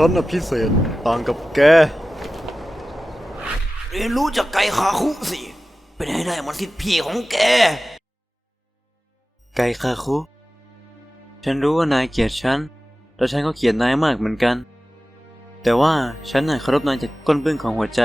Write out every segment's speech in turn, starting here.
ฉันน่ะพิเศษต่างกับแก เรียนรู้จากไก่ขาคุสิ เป็นให้ได้เหมันสิทธิพี่ของแก ไกคาคุ ฉันรู้ว่านายเกลียดฉัน แล้วฉันก็เกลียดนายมากเหมือนกัน แต่ว่าฉันน่ะเคารพนายจากก้นบึ้งของหัวใจ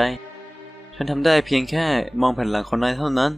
ฉันทำได้เพียงแค่มองแผ่นหลังของนายเท่านั้น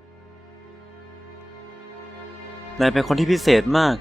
นายเป็นคนที่พิเศษมาก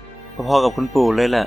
พอๆกับคุณปู่เลยแหละ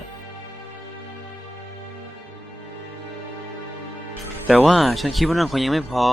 แต่ว่าฉันคิดว่านั่นคงยังไม่พอ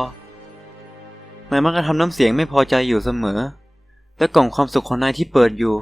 นายมักจะทำน้ำเสียงไม่พอใจอยู่เสมอ และกล่องความสุขของนายที่เปิดอยู่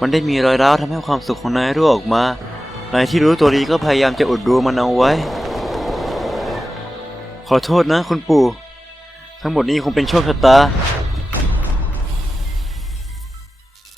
มันได้มีรอยร้าวทำให้ความสุขของนายรั่วออกมา นายที่รู้ตัวดีก็พยายามจะอุดรูมันเอาไว้ ขอโทษนะคุณปู่ ทั้งหมดนี้คงเป็นโชคชะตา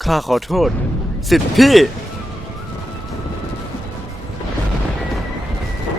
ข้าขอโทษ สิทธิพี่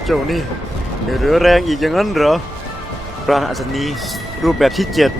เจ้านี่ เหลือแรงอีกอย่างนั้นเหรอปราณอัศนีรูปแบบที่เจ็ด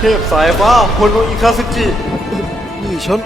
เทพสายฟ้าคนของอิคาซึจิ นี่ฉัน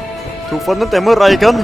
ถูกฟันตั้งแต่เมื่อไหรกัน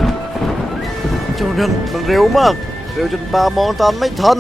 เจ้านั่นมันเร็วมาก เร็วจนตามองตามไม่ทัน